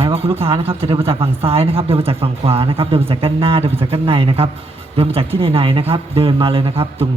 หมายว่าคุณลูกค้านะครับจะเดินมาจากฝั่งซ้ายนะครับ เดินมาจากฝั่งขวานะครับ เดินมาจากด้านหน้า เดินมาจากด้านในนะครับ เดินมาจากที่ไหนๆนะครับ เดินมาเลยนะครับ ตรง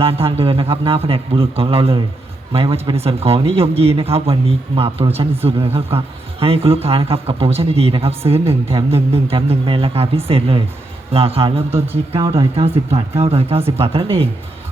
ลานทางเดินนะครับ หน้าแผนกบุรุษของเราเลย ไม่ว่าจะเป็นในส่วนของนิยมยีนะครับ วันนี้มาโปรโมชั่นสุดๆเลยครับให้คุณลูกค้านะครับกับโปรโมชั่นดีๆนะครับ ซื้อ 1 แถม 1 1 แถม 1 ในราคาพิเศษเลย ราคาเริ่มต้นที่ 990 บาท 990 บาทเท่านั้นเอง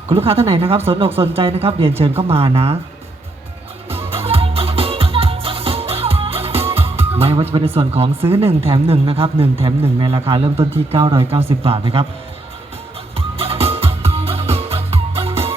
คุณลูกค้าท่านไหนนะครับ สนอกสนใจนะครับ เรียนเชิญเข้ามานะ ไม่ว่าจะเป็นในส่วนของซื้อ 1 แถม1นะครับ1แถม 1 ในราคาเริ่มต้นที่ 990 บาทนะครับ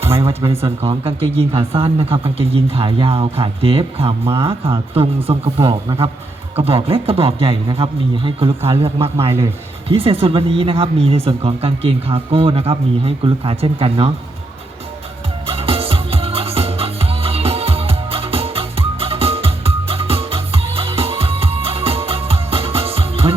ไม่ว่าจะเป็นในส่วนของกางเกงยีนขาสั้นนะครับกางเกงยีนขายาวขาเดฟขาม้าขาตรงทรงกระบอกนะครับกระบอกเล็กกระบอกใหญ่นะครับมีให้คุณลูกค้าเลือกมากมายเลยพิเศษสุดวันนี้นะครับมีในส่วนของกางเกงคาร์โก้นะครับมีให้คุณลูกค้าเช่นกันเนาะ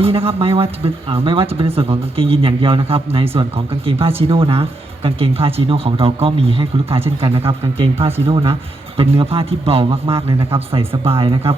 นี้นะครับไม่ว่าจะเป็นไม่ว่าจะเป็นส่วนของกางเกงยีนอย่างเดียวนะครับ ในส่วนของกางเกงผ้าชิโน่นะ กางเกงผ้าชิโน่ของเราก็มีให้คุณลูกค้าเช่นกันนะครับ กางเกงผ้าชิโน่นะ เป็นเนื้อผ้าที่เบามากๆเลยนะครับ ใส่สบายนะครับ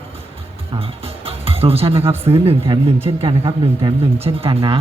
โปรโมชั่นนะครับซื้อ 1 แถม 1 เช่นกันนะครับ1แถม 1 เช่นกันนะ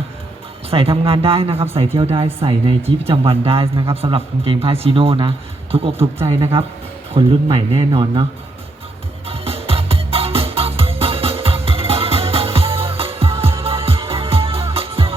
ใส่ทำงานได้นะครับ ใส่เที่ยวได้ใส่ในชีวิตประจำวันได้นะครับสำหรับกางเกงผ้าชิโน่นะถูกอกถูกใจนะครับ คนรุ่นใหม่แน่นอนเนาะ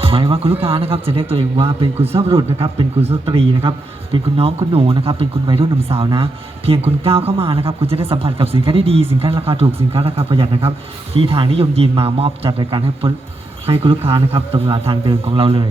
หมายว่าคุณลูกค้านะครับจะเรียกตัวเองว่าเป็นคุณสาพบุรุษนะครับ เป็นคุณสตรีนะครับ เป็นคุณน้องคุณหนูนะครับ เป็นคุณวัยรุ่นหนุ่มสาวนะ เพียงคุณก้าวเข้ามานะครับ คุณจะได้สัมผัสกับสินค้าที่ดี สินค้าราคาถูก สินค้าราคาประหยัดนะครับ ที่ทางนิยมยีนมามอบจัดรายการให้ให้คุณลูกค้านะครับ ตรงลานทางเดินของเราเลย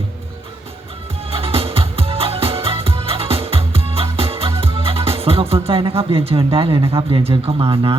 สนอกสนใจนะครับ เรียนเชิญได้เลยนะครับ เรียนเชิญเข้ามานะ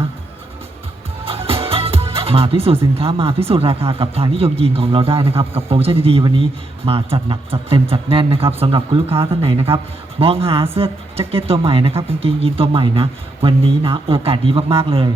มาพิสูจน์สินค้ามาพิสูจน์ราคากับทางนิยมยีนของเราได้นะครับ กับโปรโมชั่นดีๆวันนี้มาจัดหนักจัดเต็มจัดแน่นนะครับสำหรับคุณลูกค้าท่านไหนนะครับมองหาเสื้อแจ็คเก็ตตัวใหม่นะครับกางเกงยีนตัวใหม่นะ วันนี้นะโอกาสดีมากๆเลย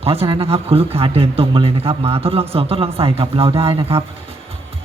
เพราะฉะนั้นนะครับคุณลูกค้าเดินตรงมาเลยนะครับ มาทดลองสวมทดลองใส่กับเราได้นะครับ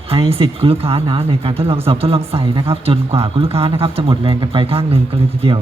ให้สิทธิ์คุณลูกค้านะในการทดลองสวมทดลองใส่นะครับ จนกว่าคุณลูกค้านะครับจะหมดแรงกันไปข้างหนึ่งกันเลยทีเดียว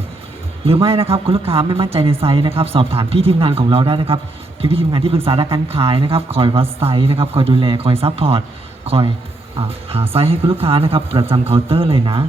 หรือไม่นะครับคุณลูกค้าไม่มั่นใจในไซส์นะครับสอบถามพี่ทีมงานของเราได้นะครับพี่พี่ทีมงานที่ปรึกษาด้านการขายนะครับคอยวัดไซส์นะครับคอยดูแลคอยซัพพอร์ตคอยอหาไซส์ให้คุณลูกค้านะครับประจำเคาน์เตอร์เลยนะ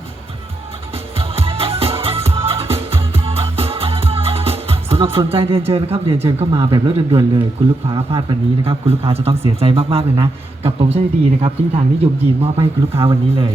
สนอกสนใจเรียนเชิญนะครับเรียนเชิญเข้ามาแบบรถด่วนๆเลย คุณลูกค้าพลาดวันนี้นะครับคุณลูกค้าจะต้องเสียใจมากๆเลยนะ กับโปรโมชั่นดีๆนะครับที่ทางนิยมยีนมอบให้คุณลูกค้าวันนี้เลย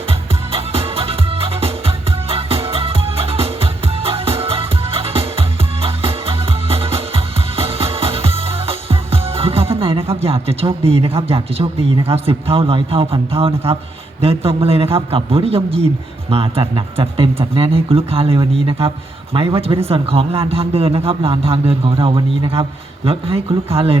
านไหนนะครับอยากจะโชคดีนะครับ อยากจะโชคดีนะครับสิบเท่าร้อยเท่าพันเท่านะครับ เดินตรงมาเลยนะครับ กับบุริยมยีนมาจัดหนักจัดเต็มจัดแน่นให้คุณลูกค้าเลยวันนี้นะครับ ไม่ว่าจะเป็นในส่วนของลานทางเดินนะครับลานทางเดินของเราวันนี้นะครับลดให้คุณลูกค้าเลย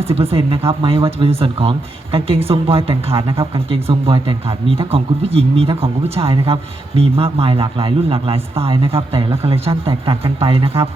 50%นะครับไม่ว่าจะเป็นในส่วนของกางเกงทรงบอยแต่งขาดนะครับกางเกงทรงบอยแต่งขาดมีทั้งของคุณผู้หญิงมีทั้งของคุณผู้ชายนะครับมีมากมายหลากหลายรุ่นหลากหลายสไตล์นะครับแต่ละคอลเลคชันแตกต่างกันไปนะครับ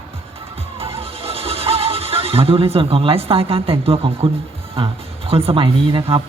มาดูในส่วนของไลฟ์สไตล์การแต่งตัวของคุณ อ่าคนสมัยนี้นะครับ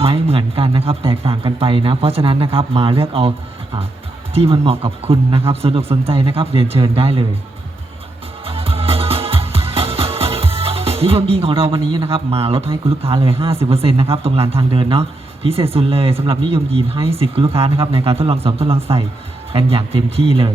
ไม่เหมือนกันนะครับ แตกต่างกันไปนะ เพราะฉะนั้นนะครับมาเลือกเอาอที่มันเหมาะกับคุณนะครับสนุกสนใจนะครับเรียนเชิญได้เลย นิยมยีนของเราวันนี้นะครับ มาลดให้คุณลูกค้าเลย 50%นะครับตรงลานทางเดินเนาะพิเศษสุดเลยสำหรับนิยมยีนให้สิทธิ์คุณลูกค้านะครับในการทดลองสวมทดลองใส่กันอย่างเต็มที่เลย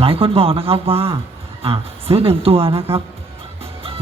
หลายคนบอกนะครับว่า อะซื้อหนึ่งตัวนะครับ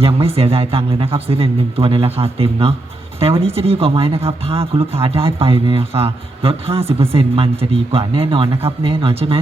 ยังไม่เสียดายตังค์เลยนะครับ ซื้อหนึ่งหนึ่งตัวในราคาเต็มเนาะแต่วันนี้จะดีกว่าไหมนะครับ ถ้าคุณลูกค้าได้ไปในราคาลด 50%มันจะดีกว่าแน่นอนนะครับ แน่นอนใช่ไหม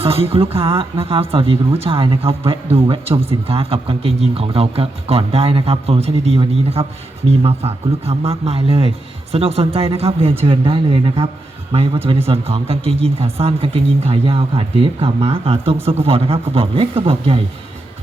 สวัสดีคุณลูกค้านะครับ สวัสดีคุณผู้ชายนะครับ แวะดูแวะชมสินค้ากับกางเกงยีนของเราก็ก่อนได้นะครับโปรโมชั่นดีๆวันนี้นะครับ มีมาฝากคุณลูกค้ามากมายเลย สนอกสนใจนะครับเรียนเชิญได้เลยนะครับ ไม่ว่าจะเป็นในส่วนของกางเกงยีนขาสั้นกางเกงยีนขายาวขาเดฟขาม้าขาตรงทรงกระบอกนะครับกระบอกเล็กกระบอกใหญ่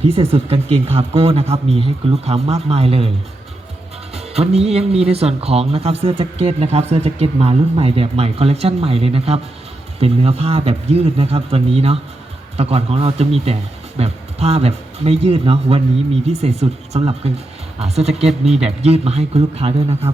พิเศษสุดกางเกงคาร์โก้นะครับมีให้คุณลูกค้ามากมายเลยวันนี้ยังมีในส่วนของนะครับเสื้อแจ็คเก็ตนะครับเสื้อแจ็คเก็ตมารุ่นใหม่แบบใหม่คอลเลคชันใหม่เลยนะครับเป็นเนื้อผ้าแบบยืดนะครับตัวนี้เนาะแต่ก่อนของเราจะมีแต่แบบผ้าแบบไม่ยืดเนาะวันนี้มีพิเศษสุดสำหรับเสื้อแจ็คเก็ตมีแบบยืดมาให้คุณลูกค้าด้วยนะครับ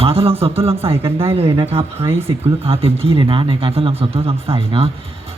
มาทดลองสวมทดลองใส่กันได้เลยนะครับ ให้สิทธิ์คุณลูกค้าเต็มที่เลยนะ ในการทดลองสวมทดลองใส่เนาะ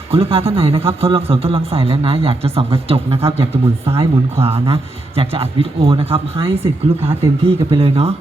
คุณลูกค้าท่านไหนนะครับทดลองสวมทดลองใส่แล้วนะ อยากจะส่องกระจกนะครับ อยากจะหมุนซ้ายหมุนขวานะ อยากจะอัดวิดีโอนะครับ ให้สิทธิ์คุณลูกค้าเต็มที่กันไปเลยเนาะ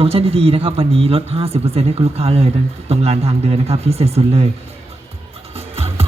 รโปรโมชั่นดีๆนะครับ วันนี้ลด 50%ให้คุณลูกค้าเลย ตรงลานทางเดินนะครับพิเศษสุดเลย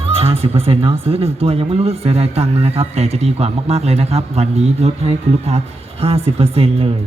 50%เนาะซื้อ 1 ตัวยังไม่รู้สึกเสียดายตังค์เลยนะครับ แต่จะดีกว่ามากๆเลยนะครับ วันนี้ลดให้คุณลูกค้า 50%เลย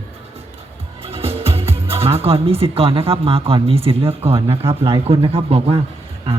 มาก่อนมีสิทธิ์ก่อนนะครับ มาก่อนมีสิทธิ์เลือกก่อนนะครับ หลายคนนะครับบอกว่าอ่า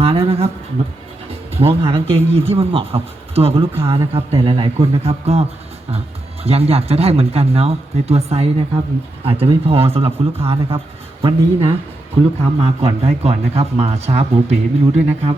มาแล้วนะครับ มองหากางเกงยีนที่มันเหมาะกับตัวคุณลูกค้านะครับ แต่หลาย ๆ คนนะครับก็อะ ยังอยากจะได้เหมือนกันเนาะในตัวไซส์นะครับ อาจจะไม่พอสำหรับคุณลูกค้านะครับ วันนี้นะ คุณลูกค้ามาก่อนได้ก่อนนะครับ มาช้าปูเป๋ไม่รู้ด้วยนะครับ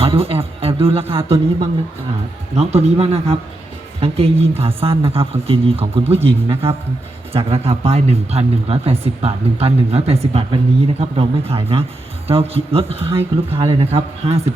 มาดูแอบแอบดูราคาตัวนี้บ้างนะน้องตัวนี้บ้างนะครับกางเกงยีนขาสั้นนะครับกางเกงยีนของคุณผู้หญิงนะครับ จากราคาป้าย 1,180 บาท 1,180 บาทวันนี้นะครับ เราไม่ขายนะ เราคิดลดให้คุณลูกค้าเลยนะครับ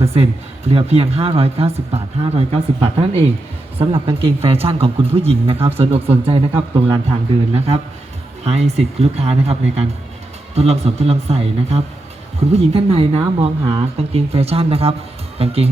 50%เหลือเพียง 590 บาท 590 บาทเท่านั้นเองสำหรับกางเกงแฟชั่นของคุณผู้หญิงนะครับ สนอกสนใจนะครับ ตรงลานทางเดินนะครับ ให้สิทธิ์ลูกค้านะครับในการทดลองสวมทดลองใส่นะครับ คุณผู้หญิงท่านไหนนะมองหากางเกงแฟชั่นนะครับ กางเกง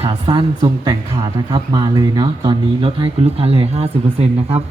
ขาสั้นทรงแต่งขาดนะครับ มาเลยเนาะตอนนี้ลดให้คุณลูกค้าเลย 50%นะครับ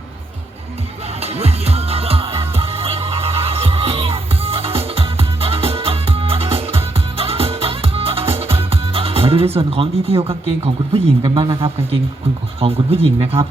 ดูในส่วนของดีเทลกางเกงของคุณผู้หญิงกันบ้างนะครับ กางเกงคุณของคุณผู้หญิงนะครับ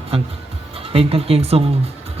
เป็นกางเกงทรง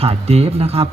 ขาเดฟนะครับ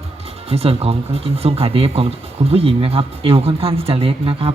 ในส่วนของกางเกงทรงขาเดฟของคุณผู้หญิงนะครับ เอวค่อนข้างที่จะเล็กนะครับ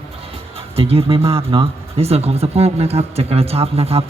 จะยืดไม่มากเนาะ ในส่วนของสะโพกนะครับจะกระชับนะครับ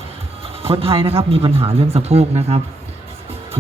คนไทยนะครับมีปัญหาเรื่องสะโพกนะครับ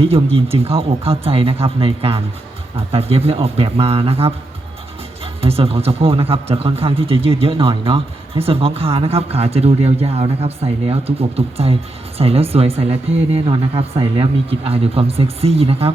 นิยมยีนจึงเข้าอกเข้าใจนะครับในการตัดเย็บและออกแบบมานะครับ ในส่วนของสะโพกนะครับจะค่อนข้างที่จะยืดเยอะหน่อยเนาะ ในส่วนของขานะครับขาจะดูเรียวยาวนะครับ ใส่แล้วถูกอกถูกใจ ใส่แล้วสวยใส่แล้วเท่แน่นอนนะครับ ใส่แล้วมีกลิ่นอายหรือความเซ็กซี่นะครับ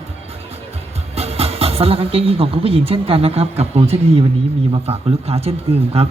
สำหรับกางเกงยีนของคุณผู้หญิงเช่นกันนะครับ กับโปรโมชั่นดีวันนี้มีมาฝากคุณลูกค้าเช่นเดิมครับ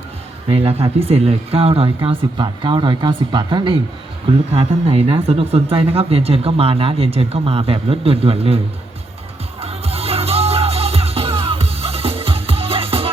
ในราคาพิเศษเลย 990 บาท 990 บาทเท่านั้นเอง คุณลูกค้าท่านไหนนะสนอกสนใจนะครับเรียนเชิญเข้ามานะเรียนเชิญเข้ามาแบบรถด่วนๆเลย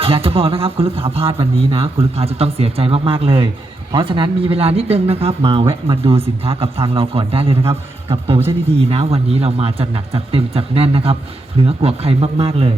อยากจะบอกนะครับคุณลูกค้าพลาดวันนี้นะ คุณลูกค้าจะต้องเสียใจมากๆเลย เพราะฉะนั้นมีเวลานิดนึงนะครับ มาแวะมาดูสินค้ากับทางเราก่อนได้เลยนะครับ กับโปรโมชั่นดีๆนะ วันนี้เรามาจัดหนักจัดเต็มจัดแน่นนะครับเหนือกว่าใครมากๆเลย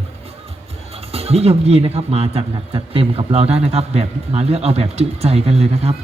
นิยมยีนะครับมาจัดหนักจัดเต็มกับเราได้นะครับ แบบมาเลือกเอาแบบจุใจกันเลยนะครับ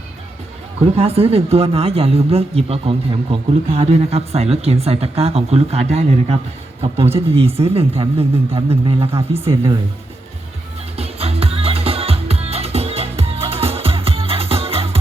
คุณลูกค้าซื้อหนึ่งตัวนะ อย่าลืมเลือกหยิบเอาของแถมของคุณลูกค้าด้วยนะครับ ใส่รถเข็นใส่ตะกร้าของคุณลูกค้าได้เลยนะครับ กับโปรโมชั่นดีๆซื้อ1แถม1 1แถม1ในราคาพิเศษเลย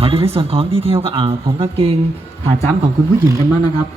มาดูในส่วนของดีเทลกับอ่าของกางเกงขาจ้ำของคุณผู้หญิงกันบ้างนะครับ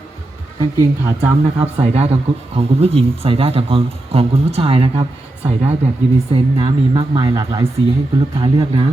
กางเกงขาจ้ำนะครับ ใส่ได้ของคุณของคุณผู้หญิง ใส่ได้ของของของคุณผู้ชายนะครับ ใส่ได้แบบยูนิเซนนะมีมากมายหลากหลายสีให้คุณลูกค้าเลือกนะ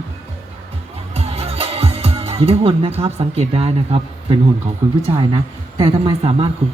อยู่ในหุ่นนะครับสังเกตได้นะครับ เป็นหุ่นของคุณผู้ชายนะ แต่ทำไมสามารถคุณ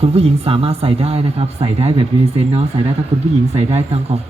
คุณผู้หญิงสามารถใส่ได้นะครับ ใส่ได้แบบยูนิเซนเนาะใส่ได้ทั้งคุณผู้หญิงใส่ได้ทั้งของ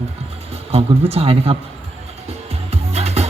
ของคุณผู้ชายนะครับ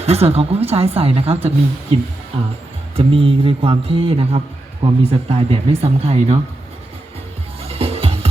ในส่วนของคุณผู้ชายใส่นะครับจะมีกลิ่นอ่าจะมีในความเท่นะครับ ความมีสไตล์แบบไม่ซ้ำใครเนาะ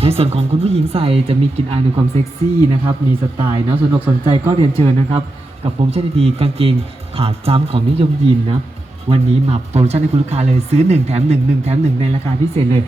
ในส่วนของคุณผู้หญิงใส่จะมีกลิ่นอายในความเซ็กซี่นะครับมีสไตล์เนาะสนอกสนใจก็เรียนเชิญนะครับ กับโปรโมชั่นดีๆกางเกงขาจ้ำของนิยมยีนนะวันนี้มาโปรโมชั่นให้คุณลูกค้าเลยซื้อ 1 แถม 1 1 แถม 1 ในราคาพิเศษเลย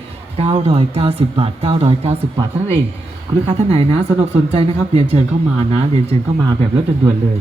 990 บาท 990 บาทเท่านั้นเอง คุณลูกค้าท่านไหนนะ สนอกสนใจนะครับ เรียนเชิญเข้ามานะ เรียนเชิญเข้ามาแบบรถด่วนๆเลย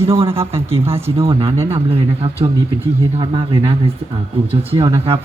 ชิโน่นะครับกางเกงผ้าชิโน่นะแนะนำเลยนะครับช่วงนี้เป็นที่ฮิตฮอตมากเลยนะในกลุ่มโซเชียลนะครับ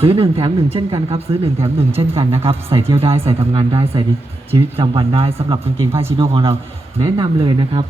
ซื้อ 1 แถม 1 เช่นกันครับซื้อ 1 แถม 1 เช่นกันนะครับใส่เที่ยวได้ใส่ทำงานได้ใส่ชีวิตประจำวันได้สำหรับกางเกงผ้าชิโน่ของเรา แนะนำเลยนะครับ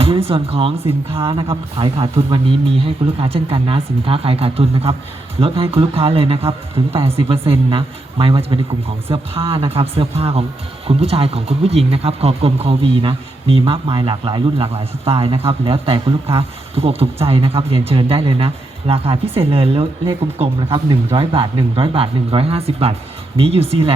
มาดูในส่วนของสินค้านะครับขายขาดทุนวันนี้มีให้คุณลูกค้าเช่นกันนะ สินค้าขายขาดทุนนะครับลดให้คุณลูกค้าเลยนะครับถึง 80%นะไม่ว่าจะเป็นในกลุ่มของเสื้อผ้านะครับเสื้อผ้าของคุณผู้ชายของคุณผู้หญิงนะครับคอกลมคอวีนะมีมากมายหลากหลายรุ่นหลากหลายสไตล์นะครับแล้วแต่คุณลูกค้าถูกอกถูกใจนะครับเรียนเชิญได้เลยนะ ราคาพิเศษเลยเลขกลมๆนะครับ100 บาท 100 บาท 150 บาท มีอยู่ซีแล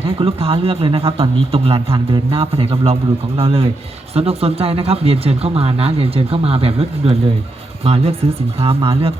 กให้คุณลูกค้าเลือกเลยนะครับตอนนี้ตรงลานทางเดินหน้าแผนกลำลองบุรุษของเราเลยสนอกสนใจนะครับเรียนเชิญเข้ามานะเรียนเชิญเข้ามาแบบรวดด่วนเลย มาเลือกซื้อสินค้ามาเลือก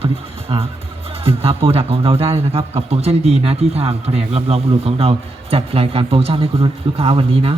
สินค้าโปรดักต์ของเราได้เลยนะครับ กับโปรโมชั่นดีๆนะที่ทางแผนกลำลองบุรุษของเราจัดรายการโปรโมชั่นให้คุณลูกค้าวันนี้นะ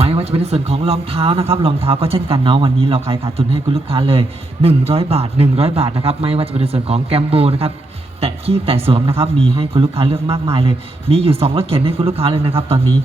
ไม่ว่าจะเป็นในส่วนของรองเท้านะครับรองเท้าก็เช่นกันเนาะวันนี้เราขายขาดทุนให้คุณลูกค้าเลย 100 บาท 100 บาทนะครับไม่ว่าจะเป็นในส่วนของแกมโบนะครับแตะขี้แตะสวมนะครับมีให้คุณลูกค้าเลือกมากมายเลย มีอยู่2รถเข็นให้คุณลูกค้าเลยนะครับตอนนี้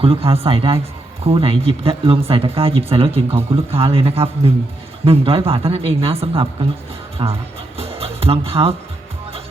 คุณลูกค้าใส่ได้คู่ไหนหยิบลงใส่ตะกร้าหยิบใส่รถเข็นของคุณลูกค้าเลยนะครับ1 100 บาทเท่านั้นเองนะสำหรับรองเท้า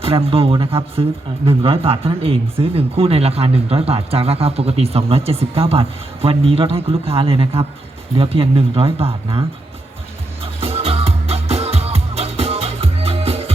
แรมโบนะครับซื้อเอ่อ100 บาทเท่านั้นเอง ซื้อ 1 คู่ในราคา 100 บาท จากราคาปกติ 279 บาท วันนี้ลดให้คุณลูกค้าเลยนะครับ เหลือเพียง 100 บาทนะ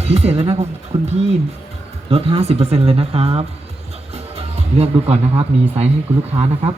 พิเศษแล้วนะครับคุณพี่ลด 50%เลยนะครับ เลือกดูก่อนนะครับ มีไซส์ให้คุณลูกค้านะครับ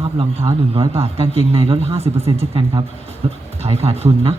าครับรองเท้า 100 บาท กางเกงในลด 50%เช่นกันครับ ขายขาดทุนนะ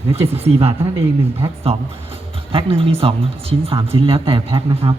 เหลือ 74 บาทเท่านั้นเอง 1 แพ็ค 2 แพ็คหนึ่งมี 2 ชิ้น 3 ชิ้นแล้วแต่แพ็คนะครับ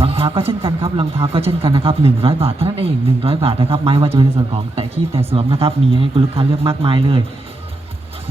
รองเท้าก็เช่นกันครับรองเท้าก็เช่นกันนะครับ 100 บาทเท่านั้นเอง 100 บาทนะครับ ไม่ว่าจะเป็นในส่วนของแตะขี้แตะสวมนะครับ มีให้คุณลูกค้าเลือกมากมายเลย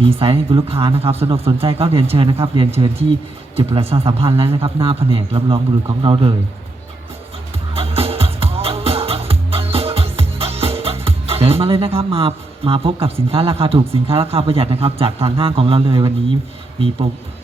มีไซส์ให้คุณลูกค้านะครับสนุกสนใจก็เรียนเชิญนะครับ เรียนเชิญที่จุดประชาสัมพันธ์แล้วนะครับ หน้าแผนกรับรองบุรุษของเราเลยเดินมาเลยนะครับมามาพบกับสินค้าราคาถูกสินค้าราคาประหยัดนะครับ จากทางห้างของเราเลยวันนี้มีโ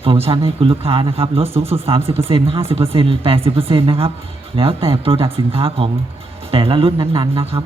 ปรโมชั่นให้คุณลูกค้านะครับลดสูงสุด 30% 50% 80%นะครับแล้วแต่โปรดักต์สินค้าของแต่ละรุ่นนั้นๆนะครับ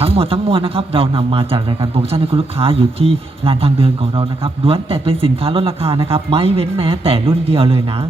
ทั้งหมดทั้งมวลนะครับเรานำมาจัดรายการโปรโมชั่นให้คุณลูกค้าอยู่ที่ลานทางเดินของเรานะครับล้วนแต่เป็นสินค้าลดราคานะครับไม่เว้นแม้แต่รุ่นเดียวเลยนะ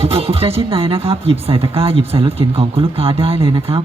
ถูกอกถูกใจชิ้นไหนนะครับ หยิบใส่ตะกร้าหยิบใส่รถเข็นของคุณลูกค้าได้เลยนะครับ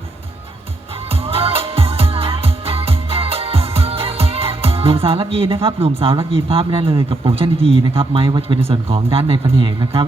หนุ่มสาวรักยีนนะครับหนุ่มสาวรักยีนพลาดไม่ได้เลยกับโปรโมชั่นดีๆนะครับไม่ว่าจะเป็นในส่วนของด้านในแผนกนะครับ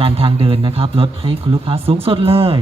ลานทางเดินนะครับ ลดให้คุณลูกค้าสูงสุดเลย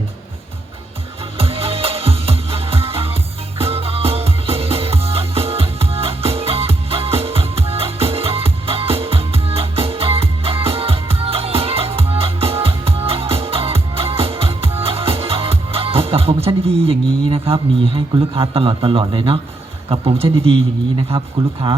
พบกับโปรโมชั่นดีๆอย่างนี้นะครับ มีให้คุณลูกค้าตลอดตลอดเลยเนาะ กับโปรโมชั่นดีๆอย่างนี้นะครับ คุณลูกค้า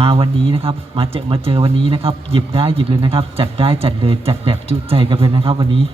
มาวันนี้นะครับ มาเจอมาเจอวันนี้นะครับ หยิบได้หยิบเลยนะครับ จัดได้จัดเลยจัดแบบจุใจกันเลยนะครับ วันนี้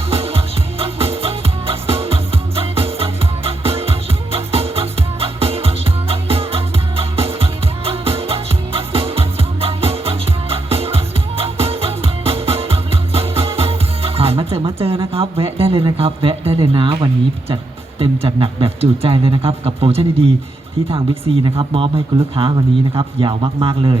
ผ่านมาเจอมาเจอนะครับ แวะได้เลยนะครับ แวะได้เลยนะ วันนี้จัด เต็มจัดหนักแบบจุใจเลยนะครับ กับโปรโมชั่นดีๆที่ทางบิ๊กซีนะครับมอบให้คุณลูกค้าวันนี้นะครับ ยาวมากๆเลย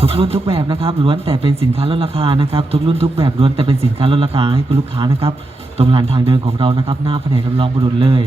ทุกรุ่นทุกแบบนะครับล้วนแต่เป็นสินค้าลดราคานะครับทุกรุ่นทุกแบบล้วนแต่เป็นสินค้าลดราคาให้คุณลูกค้านะครับตรงลานทางเดินของเรานะครับ หน้าแผนกจำลองบุรุษเลย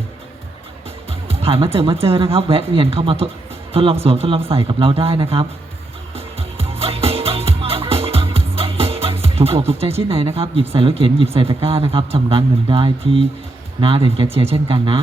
ผ่านมาเจอมาเจอนะครับ แวะเวียนเข้ามาทดทดลองสวมทดลองใส่กับเราได้นะครับ ถูกอกถูกใจชิ้นไหนนะครับ หยิบใส่รถเข็นหยิบใส่ตะกร้านะครับชำระเงินได้ที่หน้าเด่นแกเชียร์เช่นกันนะ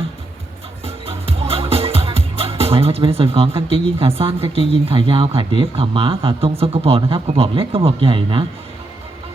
ไม่ว่าจะเป็นในส่วนของกางเกงยีนขาสั้นกางเกงยีนขายาวขาเดฟขาม้าขาตรงทรงกระบอกนะครับกระบอกเล็กกระบอกใหญ่นะ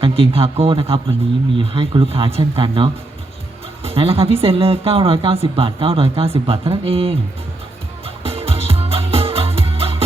กางเกงคาโก้นะครับวันนี้มีให้คุณลูกค้าเช่นกันเนาะในราคาพิเศษเลย 990 บาท 990 บาทเท่านั้นเอง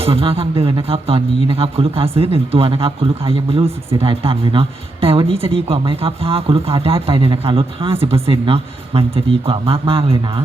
ส่วนหน้าทางเดินนะครับ ตอนนี้นะครับคุณลูกค้าซื้อ 1 ตัวนะครับคุณลูกค้ายังไม่รู้สึกเสียดายตังค์เลยเนาะแต่วันนี้จะดีกว่าไหมครับ ถ้าคุณลูกค้าได้ไปในราคาลด 50%เนาะมันจะดีกว่ามากๆเลยนะ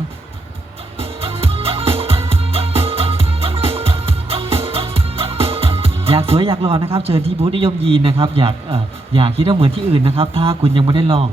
อยากสวยอยากหล่อนะครับเชิญที่บูธนิยมยีนนะครับอยากเอ่ออยากคิดว่าเหมือนที่อื่นนะครับ ถ้าคุณยังไม่ได้ลอง